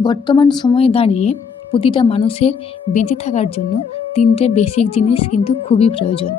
বর্তমান সময়ে দাঁড়িয়ে প্রতিটা মানুষের বেঁচে থাকার জন্য তিনটে বেসিক জিনিস কিন্তু খুবই প্রয়োজন।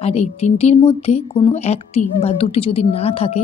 আর এই তিনটির মধ্যে কোনো একটি বা দুটি যদি না থাকে,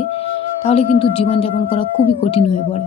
তাহলে কিন্তু জীবনযাপন করা খুবই কঠিন হয়ে পড়ে।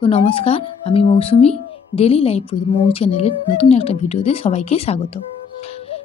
তো নমস্কার, আমি Mousumi daily life with Mou চ্যানেলের নতুন একটা ভিডিওতে সবাইকে স্বাগত।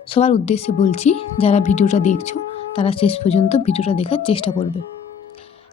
সবার উদ্দেশ্যে বলছি, যারা ভিডিওটা দেখছ, তারা শেষ পর্যন্ত ভিডিওটা দেখার চেষ্টা করবে।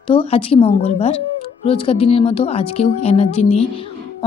তো আজকে মঙ্গলবার, রোজকার দিনের মতো আজকেও এনার্জি নিয়ে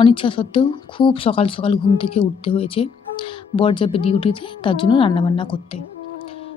অনিচ্ছা সত্ত্বেও খুব সকাল সকাল ঘুম থেকে উঠতে হয়েছে। বর যাবে ডিউটিতে, তার জন্য রান্নাবান্না করতে।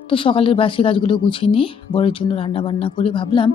তো সকালের বাসি কাজগুলো গুছিয়ে নিয়ে বরের জন্য রান্নাবান্না করে ভাবলাম,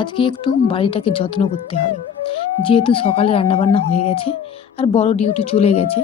আজকে একটু বাড়িটাকে যত্ন করতে হবে। যেহেতু সকালে রান্নাবান্না হয়ে গেছে আর বড় ডিউটি চলে গেছে,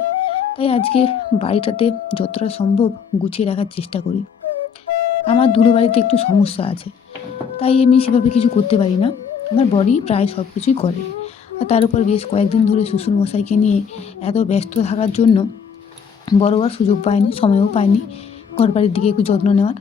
তাই আজকে বাড়িটাতে যতটা সম্ভব গুছিয়ে রাখার চেষ্টা করি। আমার ধুলো বাড়িতে একটু সমস্যা আছে, তাই আমি সেভাবে কিছু করতে পারি না। আমার বডি প্রায় সব কিছুই করে। তার উপর বেশ কয়েকদিন ধরে শ্বশুর মশাইকে নিয়ে এত ব্যস্ত থাকার জন্য বড় আর সুযোগ পায়নি, সময়ও পায়নি ঘর বাড়ির দিকে একটু যত্ন নেওয়ার।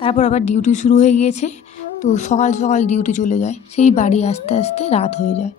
তারপর আবার ডিউটি শুরু হয়ে গিয়েছে, তো সকাল সকাল ডিউটি চলে যায়, সেই বাড়ি আসতে আসতে রাত হয়ে যায়।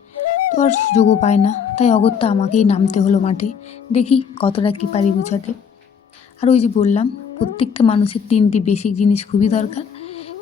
তো আর সুযোগও পায় না, তাই অগত্যা আমাকেই নামতে হলো মাঠে, দেখি কতটা কী পারি গুছাতে আর ওই যে বললাম, প্রত্যেকটা মানুষের তিনটি বেসিক জিনিস খুবই দরকার,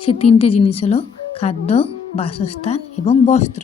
সে তিনটে জিনিস হলো খাদ্য, বাসস্থান এবং বস্ত্র।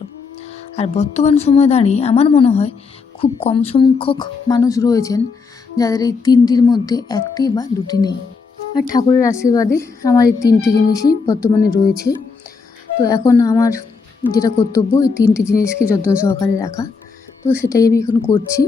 আর বর্তমান সময়ে দাঁড়িয়ে আমার মনে হয় খুব কম সংখ্যক মানুষ রয়েছেন যাদের এই তিনটির মধ্যে একটি বা দুটি নেই। আর ঠাকুরের আশীর্বাদে আমার এই তিনটি জিনিসই বর্তমানে রয়েছে। তো এখন আমার যেটা কর্তব্য, এই তিনটি জিনিসকে যত্ন সহকারে রাখা। তো সেটাই আমি এখন করছি।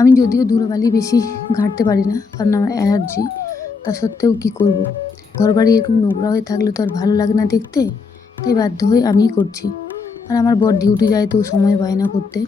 আমি যদিও ধুলোবালি বেশি ঘাঁটতে পারি না, কারণ আমার অ্যালার্জি, তা সত্ত্বেও কী করব? ঘর বাড়ি এরকম নোংরা হয়ে থাকলে তো আর ভালো লাগে না দেখতে, তাই বাধ্য হয়ে আমিই করছি। আর আমার বর ডিউটি যায় তো সময় পায় না করতে।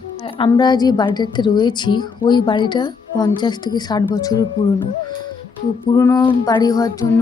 আমরা যে বাড়িটাতে রয়েছি, ওই বাড়িটা পঞ্চাশ থেকে ষাট বছরের পুরনো। তো পুরনো বাড়ি হওয়ার জন্য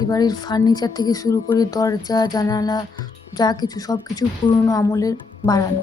এই বাড়ির ফার্নিচার থেকে শুরু করে দরজা, জানালা, যা কিছু, সব কিছু পুরনো আমলের বানানো।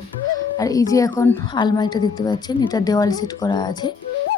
আর এই যে এখন আলমারিটা দেখতে পাচ্ছেন, এটা দেওয়াল সেট করা আছে।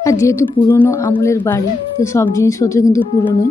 আর যেহেতু পুরনো আমলের বাড়ি, তো সব জিনিসপত্র কিন্তু পুরনোই।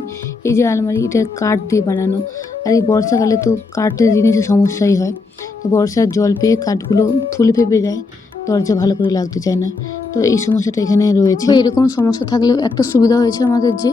এই যে আলমারি, এটা কাঠ দিয়ে বানানো। আর এই বর্ষাকালে তো কাঠের জিনিসের সমস্যাই হয়। তো বর্ষার জল পেয়ে কাঠগুলো ফুলে ফেপে যায়, দরজা ভালো করে লাগতে চায় না। তো এই সমস্যাটা এখানে রয়েছে। এরকম সমস্যা থাকলেও একটা সুবিধা হয়েছে আমাদের যে,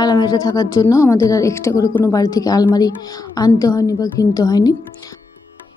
আলমারিটা থাকার জন্য আমাদের আর এক্সট্রা করে কোনো বাড়ি থেকে আলমারি আনতে হয়নি বা কিনতে হয়নি।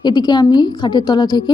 এদিকে আমি খাটের তলা থেকে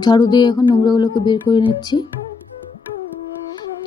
ঝাড়ু দিয়ে এখন নোংরাগুলোকে বের করে নিচ্ছি।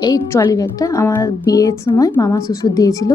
এই ট্রলি ব্যাগটা আমার বিয়ের সময় মামা শ্বশুর দিয়েছিল।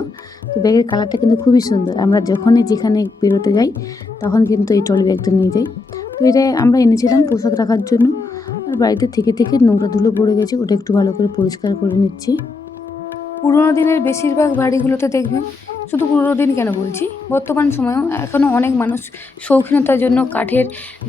তো ব্যাগের কালারটা কিন্তু খুবই সুন্দর। আমরা যখনই যেখানে বেরোতে যাই, তখন কিন্তু এই ট্রলি ব্যাগটা নিয়ে যাই। তো এটা আমরা এনেছিলাম পোশাক রাখার জন্য। আর বাড়িতে থেকে থেকে নোংরা ধুলো পড়ে গেছে, ওটা একটু ভালো করে পরিষ্কার করে নিচ্ছি। পুরোনো দিনের বেশিরভাগ বাড়িগুলোতে দেখবেন শুধু পুরোনো দিন কেন বলছি? বর্তমান সময়েও এখনও অনেক মানুষ শৌখিনতার জন্য কাঠের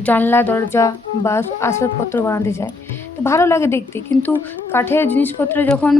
জানলা, দরজা বা আসবাবপত্র বানাতে চায়। তো ভালো লাগে দেখতে, কিন্তু কাঠের জিনিসপত্রে যখন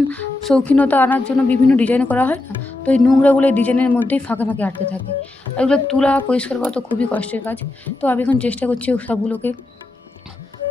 শৌখিনতা আনার জন্য বিভিন্ন ডিজাইন করা হয় না, তো এই নোংরাগুলো ডিজাইনের মধ্যেই ফাঁকে ফাঁকে আটকে থাকে। আর এগুলো তুলা পরিষ্কার করা তো খুবই কষ্টের কাজ, তো আমি এখন চেষ্টা করছি সবগুলোকে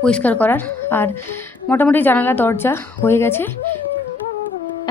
পরিষ্কার করার। আর মোটামুটি জানালা, দরজা হয়ে গেছে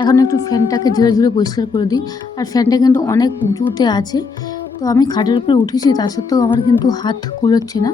এখন একটু ফ্যানটাকে ঝেড়ে ঝেড়ে পরিষ্কার করে দিই। আর ফ্যানটা কিন্তু অনেক উঁচুতে আছে। তো আমি খাটের উপরে উঠেছি তা সত্ত্বেও আমার কিন্তু হাত কুলোচ্ছে না,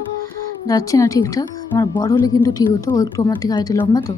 যাচ্ছে না ঠিকঠাক। আমার বড় হলে কিন্তু ঠিক হতো, ও একটু আমার থেকে হাইটে লম্বা তো।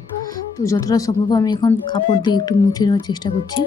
তো যতটা সম্ভব আমি এখন কাপড় দিয়ে একটু মুছে নেওয়ার চেষ্টা করছি।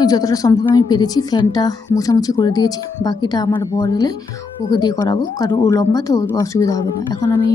এই যতটা সম্ভব আমি পেরেছি, ফ্যানটা মোছামুছি করে দিয়েছি। বাকিটা আমার বর এলে ওকে দিয়ে করাবো, কারণ ও লম্বা তো অসুবিধা হবে না। এখন আমি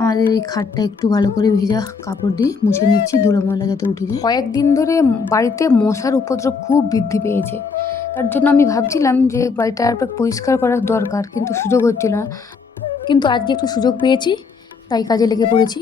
আমাদের এই খাটটা একটু ভালো করে ভেজা কাপড় দিয়ে মুছে নিচ্ছি, ধুলো ময়লা যাতে উঠে যায়। কয়েকদিন ধরে বাড়িতে মশার উপদ্রব খুব বৃদ্ধি পেয়েছে। তার জন্য আমি ভাবছিলাম যে বাড়িটা আর পরিষ্কার করার দরকার, কিন্তু সুযোগ হচ্ছিল না। কিন্তু আজকে একটু সুযোগ পেয়েছি, তাই কাজে লেগে পড়েছি।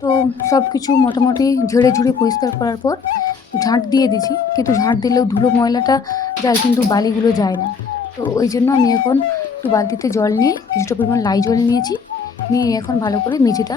তো সব কিছু মোটামুটি ঝেড়ে ঝুড়ে পরিষ্কার করার পর ঝাঁট দিয়ে দিছি, কিন্তু ঝাঁট দিলেও ধুলো ময়লাটা যায়, কিন্তু বালিগুলো যায় না। তো ওই জন্য আমি এখন একটু বালতিতে জল নিয়ে কিছুটা পরিমাণ লাই জল নিয়েছি। নিয়ে এখন ভালো করে মেঝেটা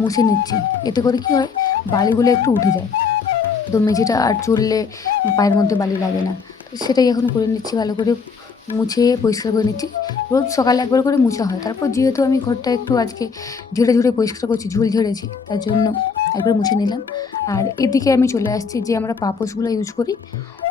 মুছে নিচ্ছি। এতে করে কি হয়? বালিগুলো একটু উঠে যায়। তো মেঝেটা আর চললে পায়ের মধ্যে বালি লাগে না। তো সেটাই এখন করে নিচ্ছি, ভালো করে মুছে, পরিষ্কার করে নিচ্ছি। রোজ সকালে একবার করে মুছা হয়। তারপর যেহেতু আমি ঘরটা একটু আজকে ঝেড়ে ঝুড়ে পরিষ্কার করছি, ঝুল ঝেড়েছি, তার জন্য একবার মুছে নিলাম। আর এদিকে আমি চলে আসছি যে আমরা পাপোশগুলো ইউজ করি,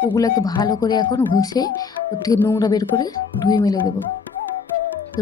ওগুলোকে ভালো করে এখন ঘষে, ওর থেকে নোংরা বের করে ধুয়ে মেলে দেবো।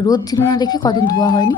রোদ ছিল না দেখে কদিন ধোয়া হয়নি।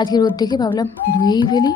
আজকে রোদ দেখে ভাবলাম ধুয়েই ফেলি।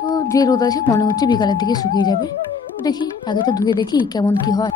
তো যে রোদ আছে মনে হচ্ছে বিকালের দিকে শুকিয়ে যাবে। দেখি, আগে তো ধুয়ে দেখি কেমন কি হয়।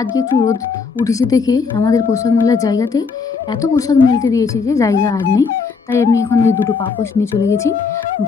আজকে একটু রোদ উঠেছে দেখে আমাদের পোশাক মেলার জায়গাতে এত পোশাক মেলতে দিয়েছে যে জায়গা আর নেই। তাই আমি এখন ওই দুটো পাপোশ নিয়ে চলে গেছি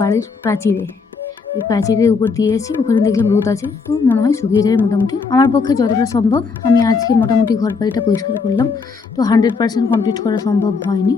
বাড়ির প্রাচীরে। ওই প্রাচীরের উপর দিয়ে এসেছি ওখানে দেখলাম রোদ আছে। তো মনে হয় শুকিয়ে যাবে মোটামুটি। আমার পক্ষে যতটা সম্ভব, আমি আজকে মোটামুটি ঘর বাড়িটা পরিষ্কার করলাম। তো হান্ড্রেড পার্সেন্ট কমপ্লিট করা সম্ভব হয়নি।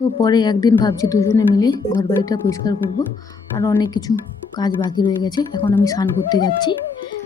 তো পরে একদিন ভাবছি দুজনে মিলে ঘর বাড়িটা পরিষ্কার করব। আর অনেক কিছু কাজ বাকি রয়ে গেছে। এখন আমি স্নান করতে যাচ্ছি।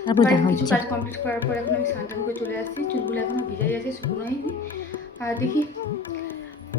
তারপর দেখা হচ্ছে। কাজ কমপ্লিট করার পর এখন আমি স্নান টান করে চলে আসছি। চুলগুলো এখনও ভিজাই আছে শুকনো হয়নি। আর দেখি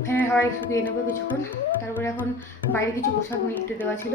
ফ্যানের হাওয়ায় শুকিয়ে নেব কিছুক্ষণ। তারপরে এখন বাইরে কিছু পোশাক মিলতে দেওয়া ছিল।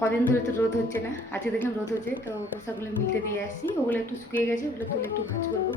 কদিন ধরে তো রোদ হচ্ছে না। আজকে দেখলাম রোদ হচ্ছে, তো পোশাকগুলো মিলতে দিয়ে আসছি। ওগুলো একটু শুকিয়ে গেছে, ওগুলো তুলে একটু ভাজ করব।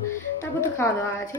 তারপর তো খাওয়া দাওয়া আছে।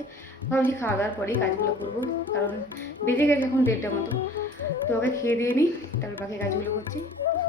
ভাবছি খাওয়া দাওয়ার পরেই কাজগুলো করব, কারণ বেজে গেছে এখন দেড়টা মতো। তো ওকে খেয়ে দিয়ে নিই, তারপর বাকি কাজগুলো করছি।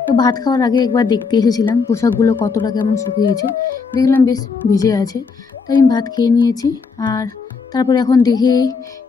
তো ভাত খাওয়ার আগে একবার দেখতে এসেছিলাম, পোশাকগুলো কতটা কেমন শুকিয়েছে। দেখলাম বেশ ভিজে আছে, তাই আমি ভাত খেয়ে নিয়েছি। আর তারপরে এখন দেখে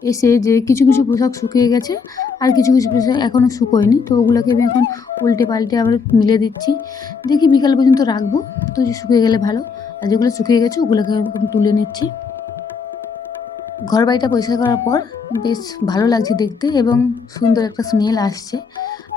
এসে যে কিছু কিছু পোশাক শুকিয়ে গেছে আর কিছু কিছু পোশাক এখনও শুকোয়নি। তো ওগুলোকে আমি এখন উল্টে পাল্টে আবার মিলে দিচ্ছি। দেখি বিকাল পর্যন্ত রাখব। তো যে শুকিয়ে গেলে ভালো। আর যেগুলো শুকিয়ে গেছে ওগুলোকে তুলে নিচ্ছি। ঘর বাড়িটা পরিষ্কার করার পর বেশ ভালো লাগছে দেখতে এবং সুন্দর একটা স্মেল আসছে।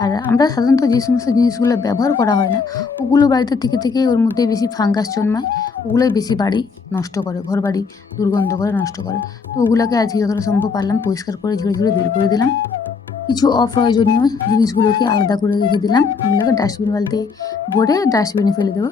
আর আমরা সাধারণত যে সমস্ত জিনিসগুলো ব্যবহার করা হয় না, ওগুলো বাড়িতে থেকে থেকে ওর মধ্যে বেশি ফাঙ্গাস জন্মায়, ওগুলোই বেশি বাড়ি নষ্ট করে ঘর বাড়ি দুর্গন্ধ করে নষ্ট করে। তো ওগুলোকে আজকে যতটা সম্ভব পারলাম পরিষ্কার করে ঝুড়ে ঝুড়ে বের করে দিলাম। কিছু অপ্রয়োজনীয় জিনিসগুলোকে আলাদা করে রেখে দিলাম। ওগুলোকে ডাস্টবিন বালতি ভরে ডাস্টবিনে ফেলে দেবো।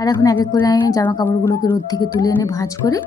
আর এখন এক এক করে আমি জামা কাপড়গুলোকে রোদ থেকে তুলে এনে ভাঁজ করে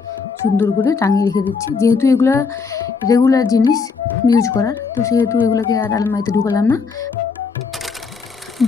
সুন্দর করে টাঙিয়ে রেখে দিচ্ছি। যেহেতু এগুলো রেগুলার জিনিস ইউজ করার, তো সেহেতু এগুলোকে আর আলমারিতে ঢুকালাম না।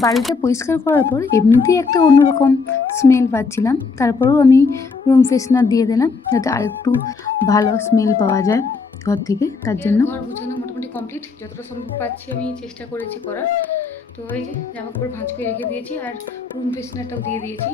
বাড়িটা পরিষ্কার করার পর এমনিতেই একটা অন্যরকম স্মেল পাচ্ছিলাম। তারপরেও আমি রুম ফ্রেশনার দিয়ে দিলাম যাতে আরেকটু ভালো স্মেল পাওয়া যায় ঘর থেকে, তার জন্য। ঘর গুছানো মোটামুটি কমপ্লিট যতটা সম্ভব পাচ্ছি আমি চেষ্টা করেছি করার। তো ওই যে জামা কাপড় ভাঁজ করে রেখে দিয়েছি আর রুম ফ্রেশনারটাও দিয়ে দিয়েছি।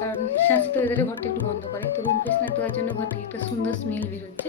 কারণ শ্বাস তো এদের ঘরটা একটু বন্ধ করে। তো রুম ফ্রেশনার দেওয়ার জন্য ঘর থেকে একটা সুন্দর স্মেল বেরোচ্ছে।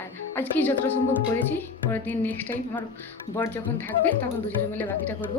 আর আজকে যতটা সম্ভব করেছি, পরের দিন নেক্সট টাইম আমার বর যখন থাকবে, তখন দুজনে মিলে বাকিটা করব।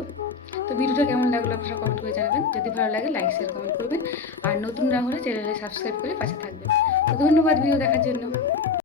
তো ভিডিওটা কেমন লাগল আপনারা কমেন্ট করে জানাবেন। যদি ভালো লাগে লাইক শেয়ার কমেন্ট করবেন। আর নতুনরা হলে চ্যানেলে সাবস্ক্রাইব করে পাশে থাকবেন। তো ধন্যবাদ ভিডিও দেখার জন্য।